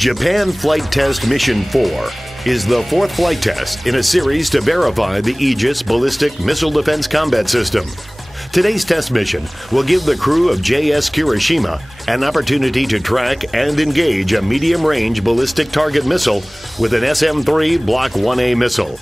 Japan Flight Test Mission 4 is the fourth flight test in a series to verify the Aegis Ballistic Missile Defense Combat System. Today's test mission will give the crew of JS Kirishima an opportunity to track and engage a medium range ballistic target missile with an SM 3 Block 1A missile.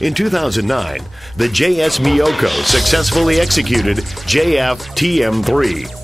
In 2009, the JS Myoko successfully executed JF TM 3.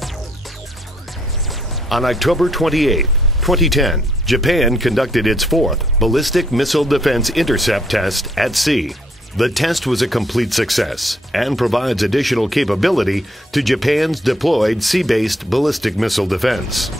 On October 28, 2010, Japan conducted its fourth ballistic missile defense intercept test at sea. The test was a complete success and provides additional capability to Japan's deployed sea based ballistic missile defense.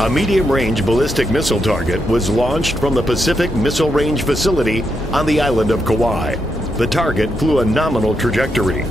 A medium range ballistic missile target was launched from the Pacific Missile Range facility on the island of Kauai. The target flew a nominal trajectory,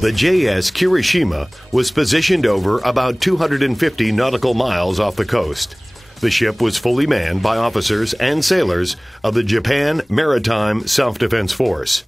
the JS Kirishima was positioned over about 250 nautical miles off the coast. The ship was fully manned by officers and sailors of the Japan Maritime Self Defense Force.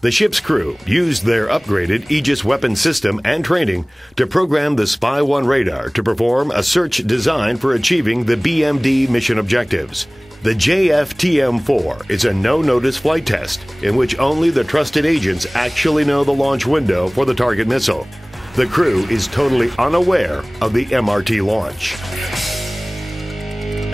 The ship's crew used their upgraded Aegis weapon system and training to program the Spy 1 radar to perform a search designed for achieving the BMD mission objectives. The JFTM4 is a no notice flight test in which only the trusted agents actually know the launch window for the target missile. The crew is totally unaware of the MRT launch.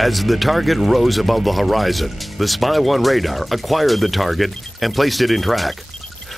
As the target rose above the horizon, the Spy 1 radar acquired the target and placed it in track.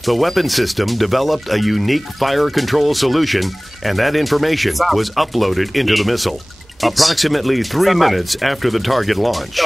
The weapon system developed a unique fire control solution, and that information was uploaded into the missile. Approximately three minutes after the target launch,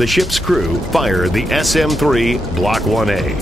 the ship's crew fired the SM 3 Block 1A.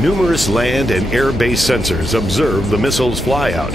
Numerous land and air based sensors observed the missile's flyout.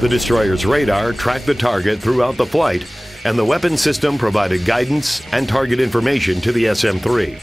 The destroyer's radar tracked the target throughout the flight, and the weapon system provided guidance and target information to the SM 3.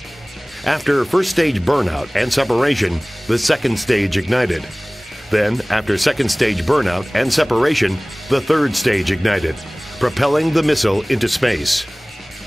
After first stage burnout and separation, the second stage ignited. Then, after second stage burnout and separation, the third stage ignited, propelling the missile into space.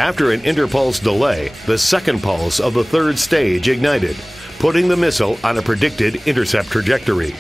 After an interpulse delay, the second pulse of the third stage ignited, putting the missile on a predicted intercept trajectory.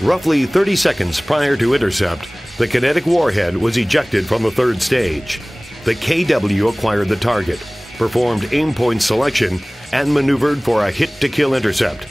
Roughly 30 seconds prior to intercept, the kinetic warhead was ejected from the third stage. The KW acquired the target, performed aim point selection, and maneuvered for a hit to kill intercept.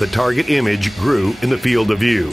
The target image grew in the field of view.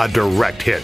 A direct hit.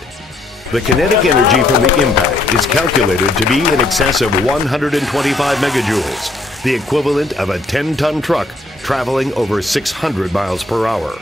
The kinetic energy from the impact is calculated to be in excess of 125 megajoules, the equivalent of a 10 ton truck traveling over 600 miles per hour.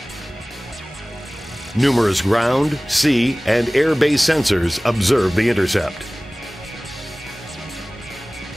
Numerous ground, sea, and air based sensors observe the intercept.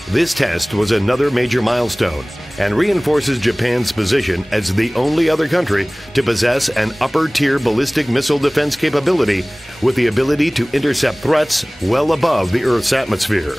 This test was another major milestone and reinforces Japan's position as the only other country to possess an upper tier ballistic missile defense capability with the ability to intercept threats well above the Earth's atmosphere.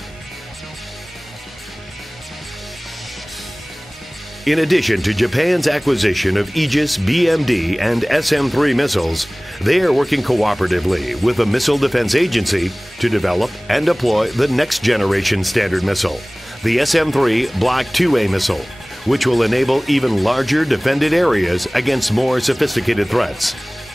In addition to Japan's acquisition of Aegis BMD and SM 3 missiles, they are working cooperatively with the Missile Defense Agency to develop and deploy the next generation Standard Missile the SM 3 Block 2A missile, which will enable even larger defended areas against more sophisticated threats.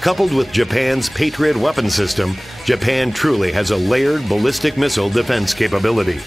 Coupled with Japan's Patriot weapon system, Japan truly has a layered ballistic missile defense capability.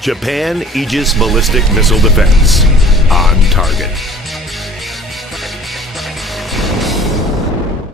Japan Aegis Ballistic Missile Defense on target.